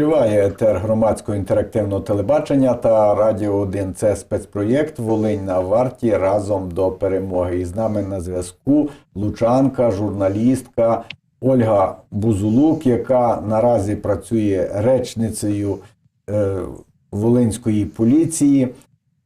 Триває етер громадського інтерактивного телебачення та Радіо 1. Це спецпроєкт Волинь на варті разом до перемоги. І з нами на зв'язку Лучанка, журналістка Ольга Бузулук, яка наразі працює речницею е, Волинської поліції.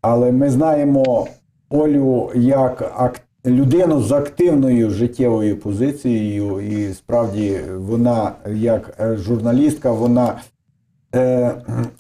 Але ми знаємо Олю як ак- людину з активною життєвою позицією, і справді вона, як е, журналістка, вона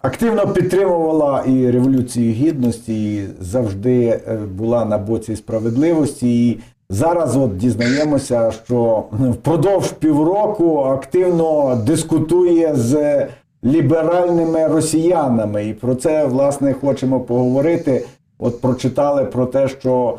активно підтримувала і Революцію Гідності, і завжди е, була на боці справедливості. І зараз от дізнаємося, що впродовж півроку активно дискутує з ліберальними росіянами. І про це, власне, хочемо поговорити. От прочитали про те, що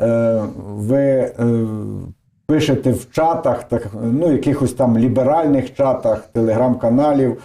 е, ви е, пишете в чатах, так, ну, якихось там ліберальних чатах, телеграм-каналів е,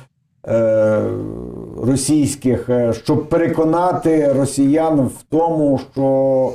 російських, е, щоб переконати росіян в тому, що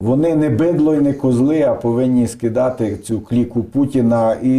вони не бидло і не козли, а повинні скидати цю кліку Путіна. І,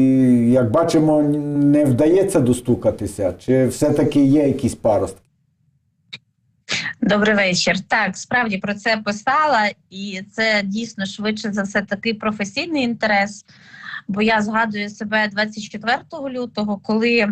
як бачимо, не вдається достукатися, чи все-таки є якісь паростки? Добрий вечір. Так, справді про це писала, і це дійсно швидше за все такий професійний інтерес. Бо я згадую себе 24 лютого, коли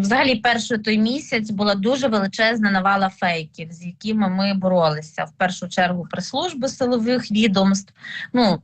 взагалі перший той місяць була дуже величезна навала фейків, з якими ми боролися. В першу чергу при служби силових відомств. Ну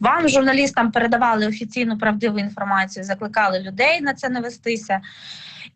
вам, журналістам, передавали офіційну правдиву інформацію, закликали людей на це не вестися.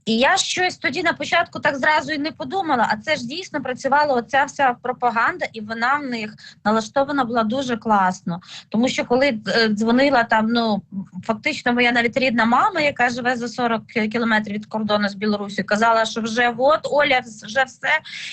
І я щось тоді на початку так зразу і не подумала. А це ж дійсно працювала оця вся пропаганда, і вона в них налаштована була дуже класно. Тому що коли е, дзвонила там, ну фактично моя навіть рідна мама, яка живе за 40 кілометрів від кордону з Білорусі, казала, що вже от Оля, вже все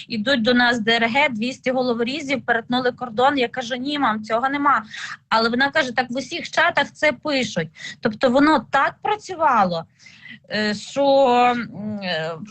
ідуть до нас ДРГ, 200 головорізів, перетнули кордон. Я кажу, ні, мам, цього нема. Але вона каже, так в усіх чатах це пишуть. Тобто воно так працювало. е, Що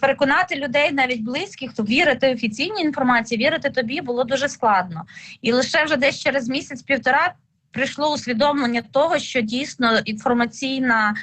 переконати людей навіть близьких, то вірити офіційній інформації, вірити тобі було дуже складно. І лише вже десь через місяць-півтора прийшло усвідомлення того, що дійсно інформаційна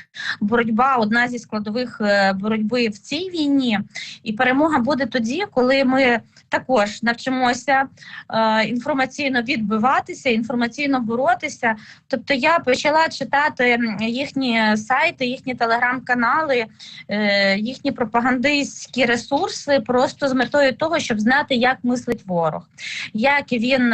боротьба одна зі складових е, боротьби в цій війні, і перемога буде тоді, коли ми також навчимося е, інформаційно відбиватися, інформаційно боротися. Тобто я почала читати їхні сайти, їхні телеграм-канали, е, їхні пропагандистські ресурси, просто з метою того, щоб знати, як мислить ворог, як він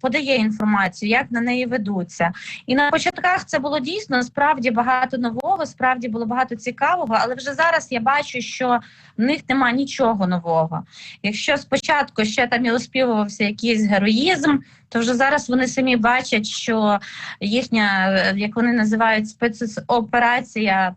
подає інформацію, як на неї ведуться. І на початках це було дійсно справді багато нового, справді було багато цікавого, але вже зараз я бачу, що в них нема нічого нового. Якщо спочатку ще там і оспівувався якийсь героїзм, то вже зараз вони самі бачать, що їхня, е, як вони називають, спецоперація.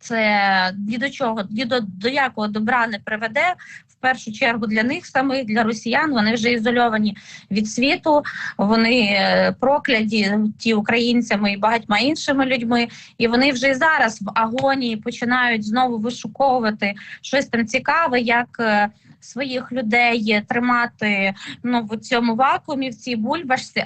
Це ні до чого, ні до, до якого добра не приведе. Першу чергу для них самих, для росіян, вони вже ізольовані від світу, вони е, прокляті ті українцями і багатьма іншими людьми, і вони вже і зараз в агонії починають знову вишуковувати щось там цікаве, як е, своїх людей тримати ну в цьому вакуумі, в цій бульбашці,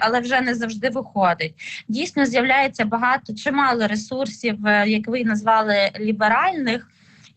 але вже не завжди виходить. Дійсно, з'являється багато чимало ресурсів, е, як ви назвали ліберальних.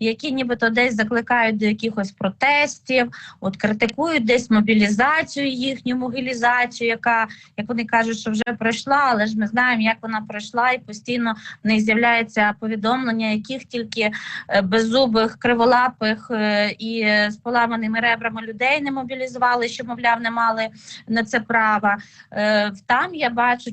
Які нібито десь закликають до якихось протестів, от критикують десь мобілізацію, їхню могилізацію, яка, як вони кажуть, що вже пройшла, але ж ми знаємо, як вона пройшла, і постійно в них з'являється повідомлення, яких тільки е, беззубих, криволапих е, і з поламаними ребрами людей не мобілізували, що, мовляв, не мали на це права. Е, Там я бачу,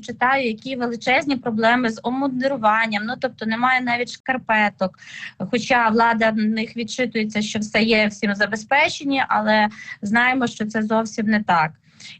читаю, які величезні проблеми з омундируванням. Ну тобто немає навіть шкарпеток. Хоча влада в них відчитується, що все є всім забезпечені, але знаємо, що це зовсім не так.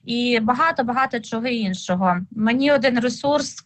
І багато багато чого іншого. Мені один ресурс.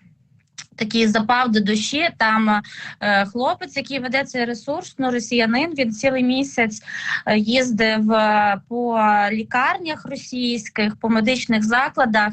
Такий запав до душі. Там е, хлопець, який веде цей ресурс, ну росіянин. Він цілий місяць е, їздив е, по лікарнях російських, по медичних закладах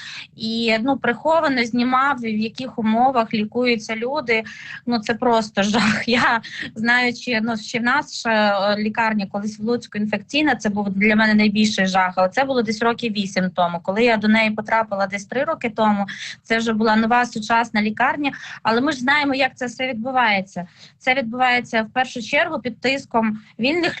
і ну приховано знімав, в яких умовах лікуються люди. Ну це просто жах. Я знаючи, ну ще в нас ще, е, лікарня колись в Луцьку інфекційна, це був для мене найбільший жах. Але це було десь років вісім тому. Коли я до неї потрапила десь три роки тому, це вже була нова сучасна лікарня. Лікарні. Але ми ж знаємо, як це все відбувається. Це відбувається в першу чергу під тиском вільних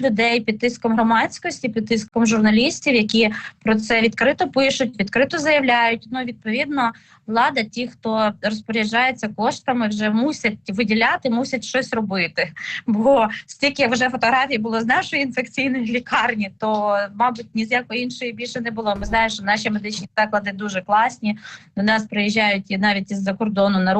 людей, під тиском громадськості, під тиском журналістів, які про це відкрито пишуть, відкрито заявляють. Ну відповідно, влада, ті, хто розпоряджається коштами, вже мусять виділяти, мусять щось робити. Бо стільки вже фотографій було з нашої інфекційної лікарні, то мабуть ні з якої іншої більше не було. Ми знаємо, що наші медичні заклади дуже класні. До нас приїжджають і навіть із-за кордону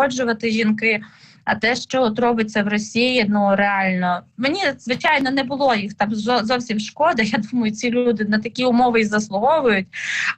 народжувати жінки. А те, що от робиться в Росії, ну реально мені звичайно не було їх там зовсім шкода. Я думаю, ці люди на такі умови і заслуговують.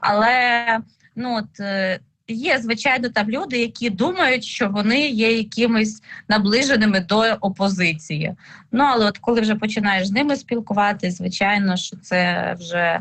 Але ну от е, є звичайно там люди, які думають, що вони є якимись наближеними до опозиції. Ну але от коли вже починаєш з ними спілкуватися, звичайно, що це вже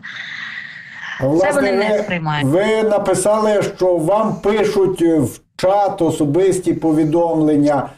це Власне, вони не сприймають. ви написали, що вам пишуть в чат особисті повідомлення.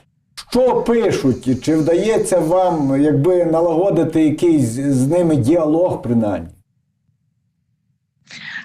Що пишуть? Чи вдається вам якби налагодити якийсь з ними діалог принаймні?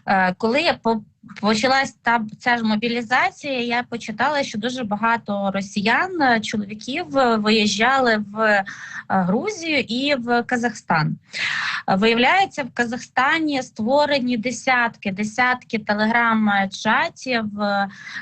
Е, Коли я почалась та ця ж мобілізація, я почитала, що дуже багато росіян, е, чоловіків е, виїжджали в е, Грузію і в Казахстан. Виявляється, в Казахстані створені десятки, десятки телеграм-чатів,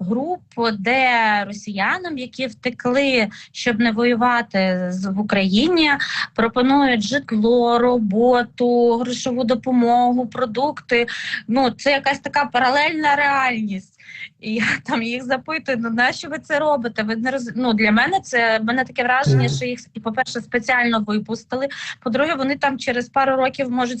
груп, де росіянам, які втекли, щоб не воювати в Україні, пропонують житло, роботу, грошову допомогу, продукти. Ну, це якась така паралельна реальність. І я там їх запитую, ну нащо ви це робите? Ви не роз... ну, для мене це мене таке враження, що їх по-перше, спеціально випустили. По-друге, вони там через пару років можуть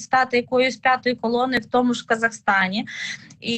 стати якоюсь п'ятою колоною в тому ж Казахстані. І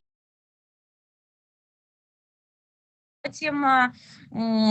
потім е,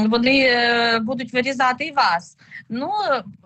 вони е, будуть вирізати і вас. Ну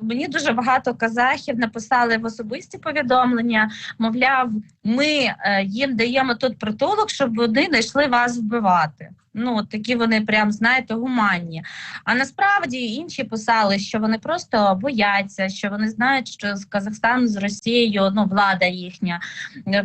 мені дуже багато казахів написали в особисті повідомлення. Мовляв, ми е, їм даємо тут притулок, щоб вони не йшли вас вбивати. Ну такі вони прям знаєте гуманні. А насправді інші писали, що вони просто бояться, що вони знають, що з Казахстаном з Росією, ну влада їхня,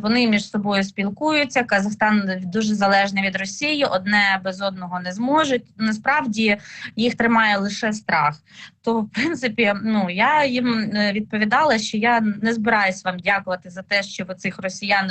вони між собою спілкуються. Казахстан дуже залежний від Росії, одне без одного не зможуть. Насправді їх тримає лише страх. То, в принципі, ну я їм е, відповідала, що я не збираюсь вам дякувати за те, що ви цих росіян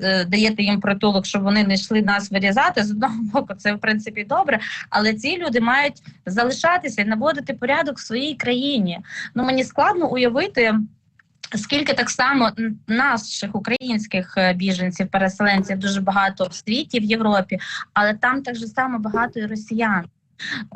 е, даєте їм притулок, щоб вони не йшли нас вирізати. З одного боку, це в принципі добре, але ці люди мають залишатися і наводити порядок в своїй країні. Ну мені складно уявити. Скільки так само наших українських е, біженців, переселенців дуже багато в світі, в Європі, але там так же само багато і росіян.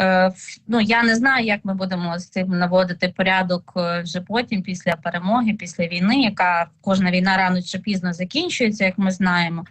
Е, ну я не знаю, як ми будемо з цим наводити порядок е, вже потім, після перемоги, після війни, яка кожна війна рано чи пізно закінчується, як ми знаємо.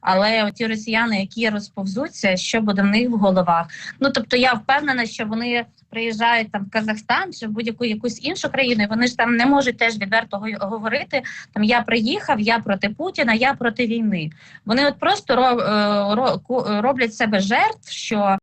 Але ті росіяни, які розповзуться, що буде в них в головах? Ну тобто, я впевнена, що вони приїжджають там в Казахстан чи в будь-яку якусь іншу країну, і вони ж там не можуть теж відверто говорити. Там я приїхав, я проти Путіна, я проти війни. Вони от просто ро- е, ро- роблять себе жертв, що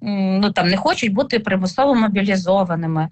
ну там не хочуть бути примусово мобілізованими.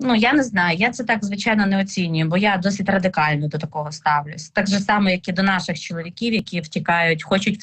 Ну я не знаю, я це так звичайно не оцінюю, бо я досить радикально до такого ставлюсь. Так же само, як і до наших чоловіків, які втікають, хочуть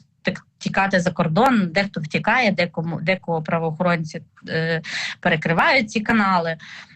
втікати за кордон. Дехто втікає, декому декого правоохоронці е, перекривають ці канали,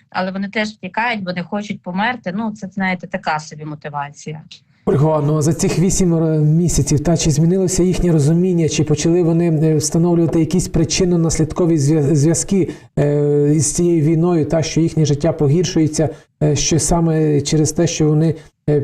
але вони теж втікають, бо не хочуть померти. Ну це знаєте, така собі мотивація. Ольго, ну за цих вісім е, місяців та чи змінилося їхнє розуміння, чи почали вони е, встановлювати якісь причинно-наслідкові зв'я- зв'язки е, із цією війною, та що їхнє життя погіршується, що саме через те, що вони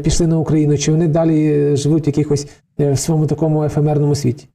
пішли на Україну, чи вони далі живуть в якихось в своєму такому ефемерному світі?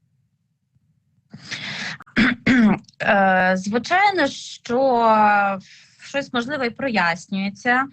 Е, Звичайно, що щось можливо і прояснюється, е,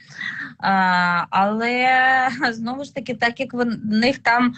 але знову ж таки, так як в них там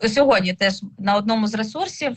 сьогодні теж на одному з ресурсів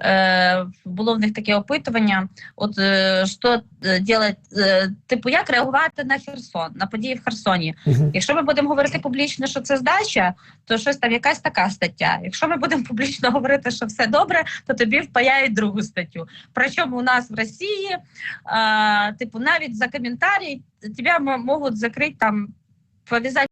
е, було в них таке опитування: от е, що е, делать, е, типу, як реагувати на Херсон, на події в Херсоні. Мгм. Якщо ми будемо говорити публічно, що це здача, то щось там якась така стаття. Якщо ми будемо публічно говорити, що все добре, то тобі впаяють другу статтю. Причому у нас в Росії, а, типу, навіть за коментарі тебе можуть закрити там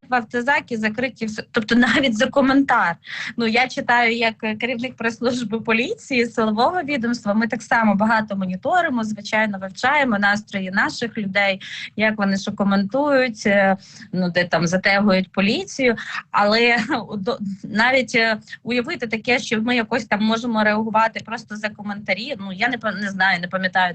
в автозак і закриті. Тобто навіть за коментар. Ну я читаю як керівник прес-служби поліції, силового відомства. Ми так само багато моніторимо, звичайно, вивчаємо настрої наших людей, як вони що коментують, е, ну де там затегують поліцію. Але навіть е, уявити таке, що ми якось там можемо реагувати просто за коментарі. Ну я не не знаю, не пам'ятаю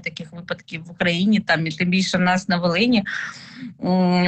таких випадків в Україні, там і тим більше в нас на Волині.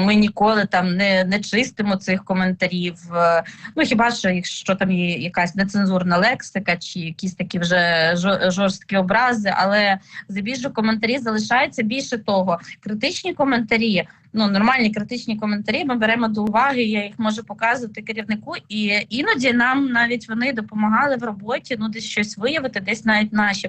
Ми ніколи там не, не чистимо цих коментарів. Е, Ну хіба що якщо там є якась нецензурна лексика чи якісь такі вже жорсткі образи, але здебільшого коментарі залишаються більше того. Критичні коментарі, ну нормальні критичні коментарі, ми беремо до уваги. Я їх можу показувати керівнику, і іноді нам навіть вони допомагали в роботі, ну десь щось виявити, десь навіть наші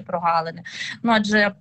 прогалини. Ну адже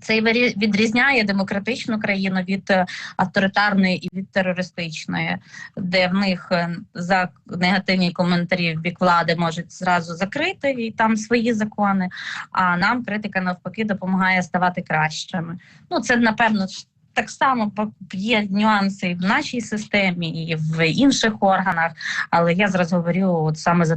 це відрізняє демократичну країну від е, авторитарної і від терористичної, де в них е, за негативні коментарі в бік влади можуть зразу закрити і там свої закони. А нам критика навпаки допомагає ставати кращими. Ну це напевно так само є нюанси і в нашій системі, і в інших органах. Але я зараз говорю от саме за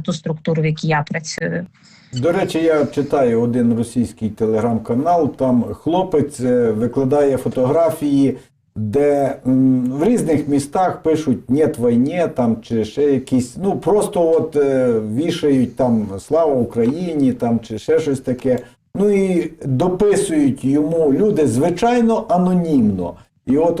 ту структуру, в якій я працюю. До речі, я читаю один російський телеграм-канал. Там хлопець е, викладає фотографії, де в різних містах пишуть «Нєт війні» там чи ще якісь. Ну просто от е, вішають там Слава Україні там чи ще щось таке. Ну і дописують йому люди, звичайно, анонімно. І от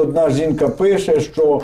одна жінка пише, що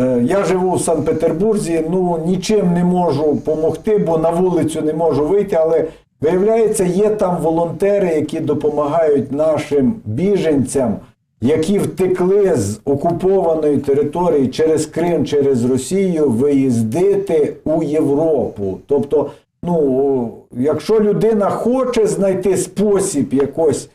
Е, Я живу в Санкт-Петербурзі, ну нічим не можу допомогти, бо на вулицю не можу вийти. Але виявляється, є там волонтери, які допомагають нашим біженцям, які втекли з окупованої території через Крим, через Росію, виїздити у Європу. Тобто, ну, якщо людина хоче знайти спосіб якось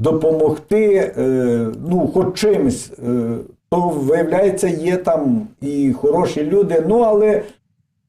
допомогти, е, ну, хоч чимось. е, то виявляється, є там і хороші люди. Ну але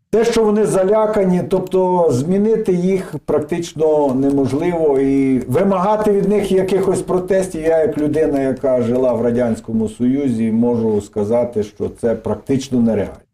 те, що вони залякані, тобто змінити їх практично неможливо і вимагати від них якихось протестів. Я, як людина, яка жила в Радянському Союзі, можу сказати, що це практично нереально.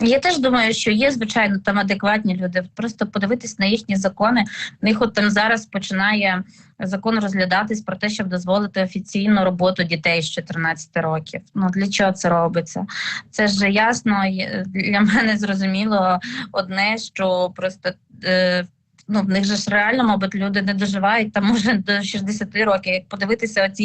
Я теж думаю, що є звичайно там адекватні люди. Просто подивитись на їхні закони. В них от там зараз починає закон розглядатись про те, щоб дозволити офіційну роботу дітей з 14 років. Ну для чого це робиться? Це ж ясно для мене зрозуміло одне, що просто. Е, Ну, в них же ж реально, мабуть, люди не доживають там може до 60 років. Як подивитися оці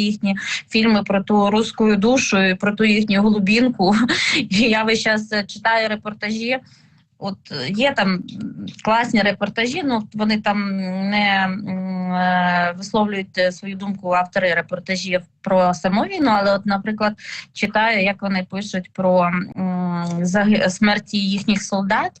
їхні фільми про ту руську душу, і про ту їхню голубінку, і я весь час е, читаю репортажі. От е, є там класні репортажі, ну вони там не е, висловлюють е, свою думку автори репортажів про саму війну, але, от, наприклад, читаю, як вони пишуть про заги- смерті їхніх солдат.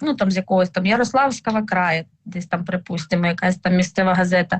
Ну там з якогось там Ярославського краю, десь там, припустимо, якась там місцева газета.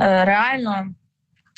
Е, реально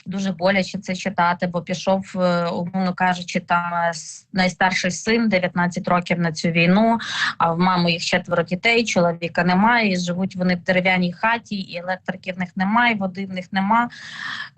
дуже боляче це читати, бо пішов, е, умовно кажучи, там е, найстарший син 19 років на цю війну. А в мами їх четверо дітей, чоловіка немає. І живуть вони в дерев'яній хаті, і електрики в них немає, води в них нема.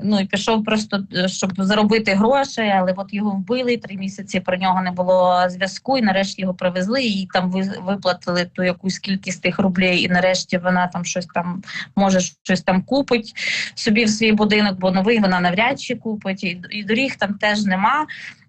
Ну і пішов просто, е, щоб заробити гроші, але от його вбили. Три місяці про нього не було зв'язку. І нарешті його привезли, і там виплатили ту якусь кількість тих рублей. І нарешті вона там щось там може щось там купить собі в свій будинок, бо новий вона навряд чи купить, і, і доріг там теж нема.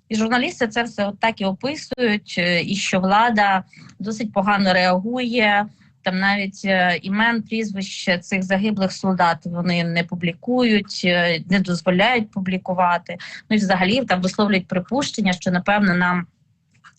І журналісти це все от так і описують, е, і що влада досить погано реагує. Там навіть е, імен, прізвищ цих загиблих солдат вони не публікують, е, не дозволяють публікувати. Ну і взагалі там висловлюють припущення, що напевно нам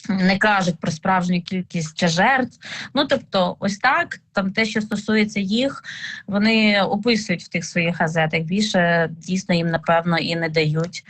не кажуть про справжню кількість жертв. Ну тобто, ось так, там те, що стосується їх, вони описують в тих своїх газетах. Більше дійсно їм напевно і не дають.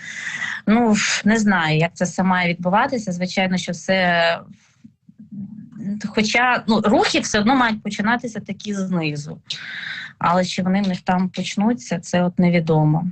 Ну не знаю, як це все має відбуватися. Звичайно, що все. Хоча ну, рухи все одно мають починатися такі знизу. Але чи вони в них там почнуться, це от невідомо.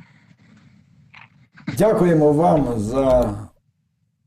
Дякуємо вам за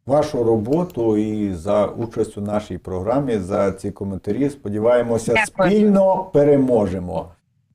вашу роботу і за участь у нашій програмі, за ці коментарі. Сподіваємося, Дякую. спільно переможемо.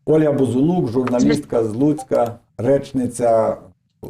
Оля Бузулук, журналістка з Луцька, речниця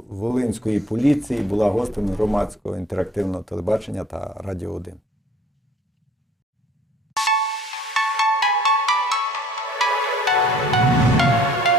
Волинської поліції була гостем громадського інтерактивного телебачення та Радіо 1.